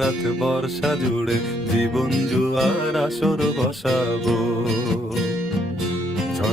রাত বর্ষা জুড়ে জীবন জুয়ার আসর বসাবো।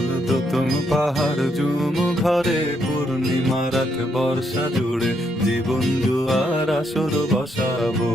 জলদতম পাহাড় জুম ঘরে, পূর্ণিমা রাত বর্ষা জুড়ে জীবন জুয়ার আসর বসাবো।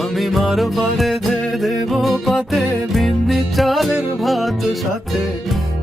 আমি মার পারে ধে দেব পাতে, বিন্নি চালের ভাত সাথে।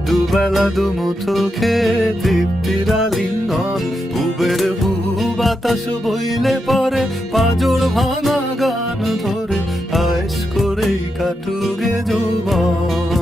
দুবেলা দুমুঠো খেয়ে তৃপ্তির আলিঙ্গন, উবের বহু বাতাস বইলে পরে পাজর ভাঙা গান ধরে আয়েস করেই কাটুগে যৌবন।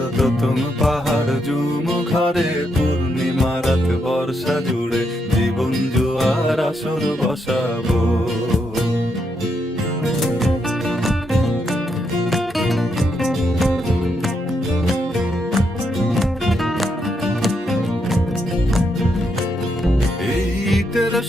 চল তো তুম পাহাড় জুম ঘরে, পূর্ণিমা রাত বর্ষা জুড়ে জীবন জোয়ার আসর বসাবো।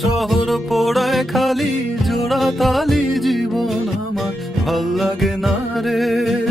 শহর পোড়ায় খালি, জোড়া তালি, জীবন আমার ভালো লাগে না রে।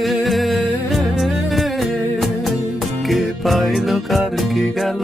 কার কি গেল?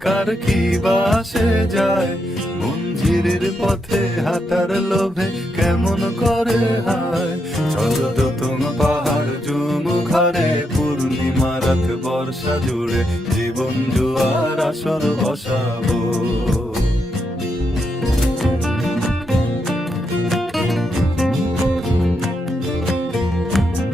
কার কি বাসে যায়? মঞ্জিরের পথে হাঁটার লোভে কেমন করে হায়? চল তো তুম পাহাড় জুম ঘরে পূর্ণিমা রাত বর্ষা জুড়ে জীবন জোয়ার আসর বসাবো।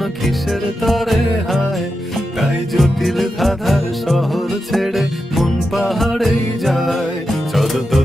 যেমন কিসের তরে হায়? তাই জটিল ধাঁধার শহর ছেড়ে মন পাহাড়েই যায়? চলো তো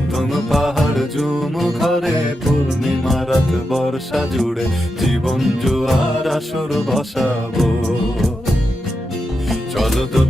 পাহাড় জুম ঘরে, পূর্ণিমা রাত বর্ষা জুড়ে জীবন জোয়ার আসর বসাবো। চলো তো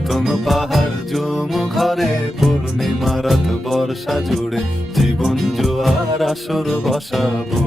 পাহাড় জুম ঘরে, পূর্ণিমা রাত বর্ষা জুড়ে জীবন জোয়ার আসর বসাবো।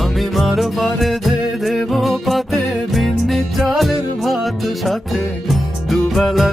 আমি মার পারে দেব পাতে বিন্নি চালের ভাত সাথে। দুবেলা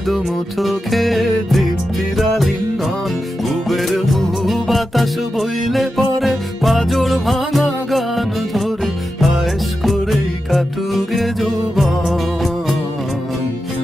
খেয়ে তৃপ্তির আলিঙ্গন বহু বাতাস বইলে পরে পাজর ভাঙা গান ধরে আয়েস করেই কাটুগে যৌবন।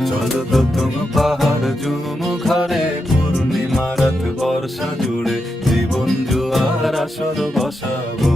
চলো তো তুম পাহাড় জুম ঘরে পূর্ণিমা রাত বর্ষা জুড়ে জীবন জোয়ার আসর বসাবো।